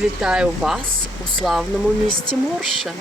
Вітаю вас у славному місті Моршин.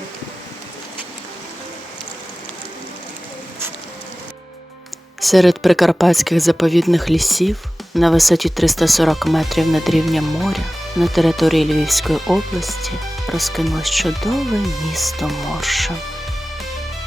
Серед прикарпатських заповідних лісів на висоті 340 метрів над рівнем моря на території Львівської області розкинулось чудове місто Моршин.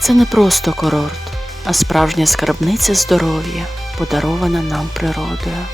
Це не просто курорт, а справжня скарбниця здоров'я, подарована нам природою.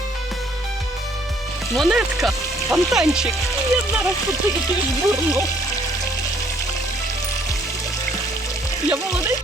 Монетка, фонтанчик. Я зараз тут жбурну. Я молодець.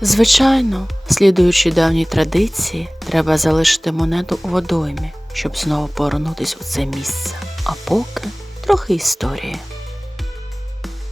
Звичайно, слідуючи давній традиції, треба залишити монету у водоймі, щоб знову повернутись у це місце. А поки трохи історії.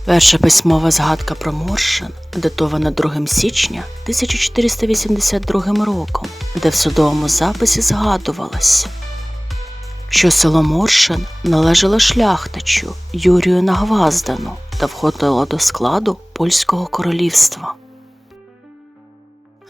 Перша письмова згадка про Моршин датована 2 січня 1482 роком, де в судовому записі згадувалось, що село Моршин належало шляхтичу Юрію Нагваздану та входило до складу польського королівства.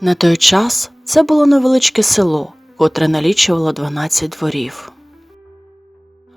На той час це було невеличке село, котре налічувало 12 дворів.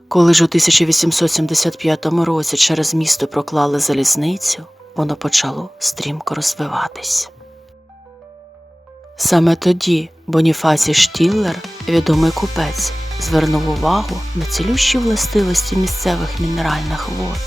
Коли ж у 1875 році через місто проклали залізницю, воно почало стрімко розвиватись. Саме тоді Боніфасій Штіллер, відомий купець, звернув увагу на цілющі властивості місцевих мінеральних вод.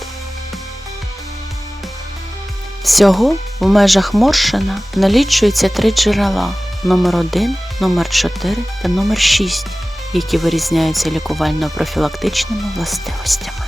Всього в межах Моршина налічується три джерела номер 1 номер 4 та номер 6 які вирізняються лікувально-профілактичними властивостями.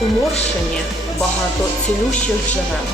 У Моршині багато цілющих джерел.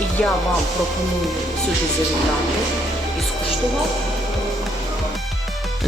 І я вам пропоную сюди завітати і скуштувати.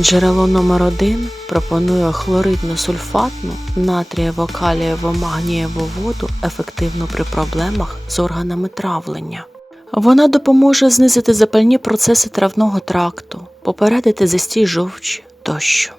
Джерело номер 1 пропонує хлоридно-сульфатну натрієво-калієво-магнієву воду ефективну при проблемах з органами травлення. Вона допоможе знизити запальні процеси травного тракту, попередити застій жовчі тощо.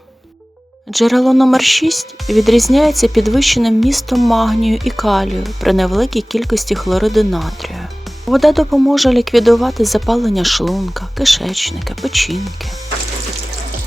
Джерело номер 6 відрізняється підвищеним містом магнію і калію при невеликій кількості хлориду натрію. Вода допоможе ліквідувати запалення шлунка, кишечника, печінки.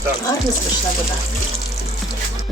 Гарна смачна вода.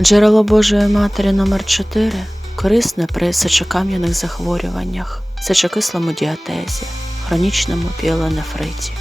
Джерело Божої Матері номер 4 корисне при сечокам'яних захворюваннях, сечокислому діатезі, хронічному піелонефриті.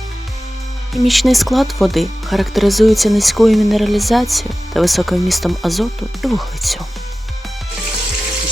Хімічний склад води характеризується низькою мінералізацією та високим вмістом азоту і вуглецю.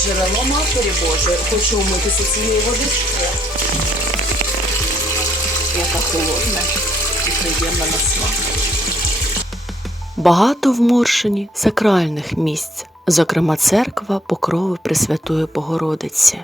Джерело Матері Божої. Хочу умитися цією водичкою. Яка холодна і приємна на смак. Багато в Моршині сакральних місць, зокрема церква Покрови Пресвятої Богородиці.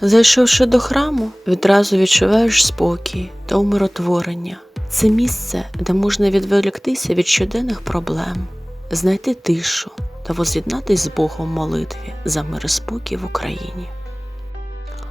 Зайшовши до храму, відразу відчуваєш спокій та умиротворення. Це місце, де можна відволіктися від щоденних проблем, знайти тишу та воз'єднатись з Богом в молитві за мир і спокій в Україні.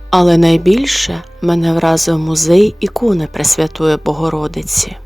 Але найбільше мене вразив музей ікони Пресвятої Богородиці.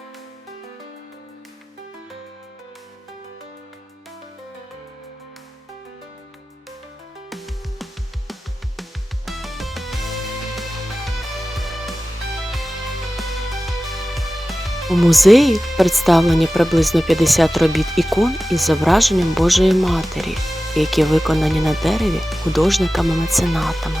У музеї представлені приблизно 50 робіт ікон із зображенням Божої Матері, які виконані на дереві художниками-меценатами.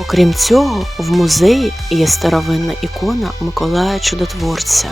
Окрім цього, в музеї є старовинна ікона Миколая Чудотворця.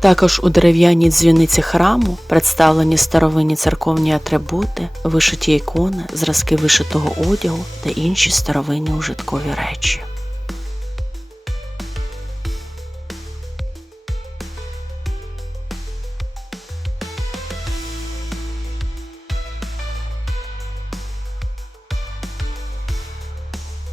Також у дерев'яній дзвіниці храму представлені старовинні церковні атрибути, вишиті ікони, зразки вишитого одягу та інші старовинні ужиткові речі.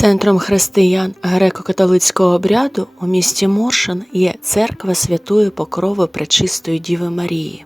Центром християн греко-католицького обряду у місті Моршин є церква Святої Покрови Пречистої Діви Марії.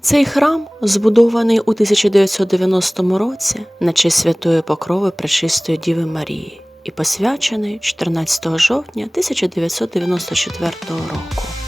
Цей храм збудований у 1990 році на честь святої покрови Пречистої Діви Марії і посвячений 14 жовтня 1994 року.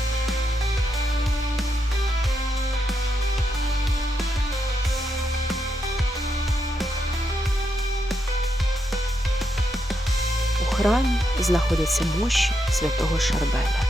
Храмі знаходяться мощі святого Шарбеля.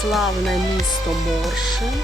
Славне місто Моршин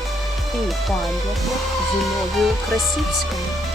і пам'ятник Зіновію Красівському.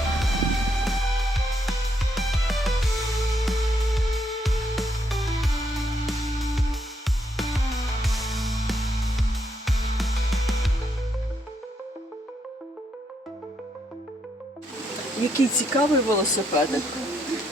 Який цікавий велосипедик.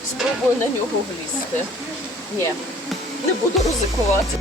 Спробую на нього влізти. Ні, не буду ризикувати.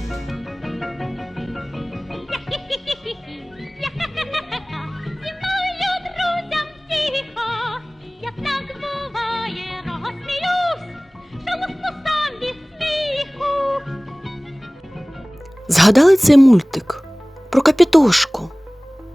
Згадали цей мультик про капітошку.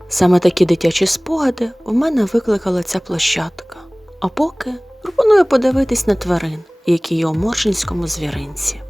Саме такі дитячі спогади в мене викликала ця площадка. А поки пропоную подивитись на тварин, які є у Моршинському звіринці.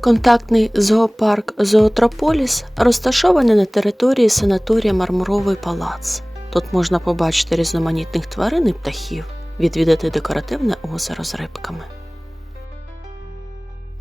Контактний зоопарк Зоотрополіс розташований на території санаторія Мармуровий палац. Тут можна побачити різноманітних тварин і птахів, відвідати декоративне озеро з рибками.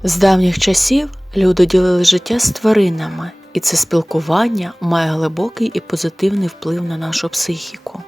З давніх часів люди ділили життя з тваринами, і це спілкування має глибокий і позитивний вплив на нашу психіку.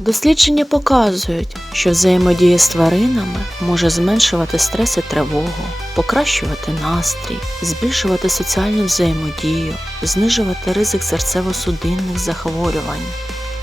Дослідження показують, що взаємодія з тваринами може зменшувати стрес і тривогу, покращувати настрій, збільшувати соціальну взаємодію, знижувати ризик серцево-судинних захворювань,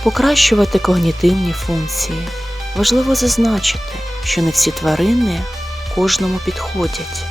покращувати когнітивні функції. Важливо зазначити, що не всі тварини кожному підходять.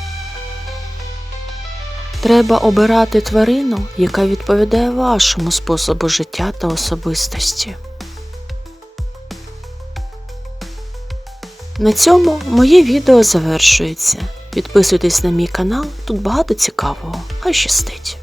Треба обирати тварину, яка відповідає вашому способу життя та особистості. На цьому моє відео завершується. Підписуйтесь на мій канал, тут багато цікавого. Хай щастить!